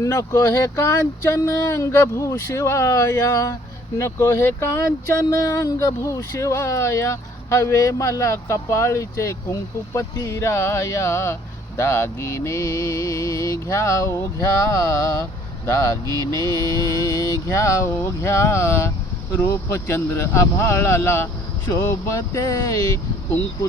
नको हे कांचन अंगभूषिवाया नको हे कांचन अंगभूषिवाया हवे मला कपाळीचे कुंकुपतिराया दागिने घ्याओ घ्या दागिने घ्याओ घ्या. रूपचंद्र आभाळाला शोभते कुंकू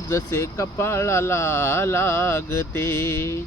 जसे कपाळाला लागते.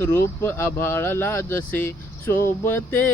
रूप आभाळाला जसे शोभते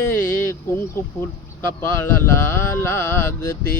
कुंकू कपाळाला लागते.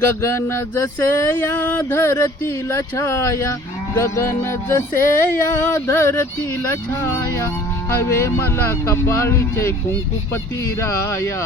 गगन जसे या धरतीला छाया गगन जसे या धरतीला छाया हवे मला कपाळीचे कुंकुपती राया.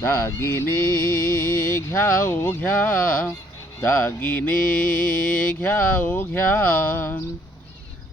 दागिने घ्याओ घ्या दागिने घ्याओ घ्या.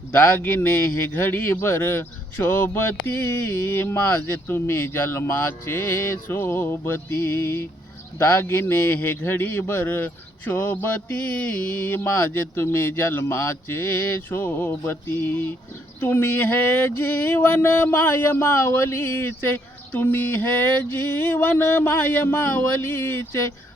दागिने हे घडीभर शोभती. माझे तुम्ही जन्माचे सोबती दागिने हे घडीभर शोभती. माझे तुम्ही जन्माचे शोभती. तुम्ही हे जीवन माय मावलीचे. तुम्ही हे जीवन माय मावलीचे.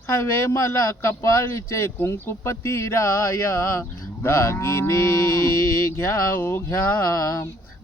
हवे मला कपाळीचे कुंकुपती राया. दागिने घ्याओ घ्या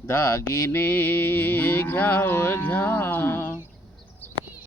दागिने घ्याओ घ्या.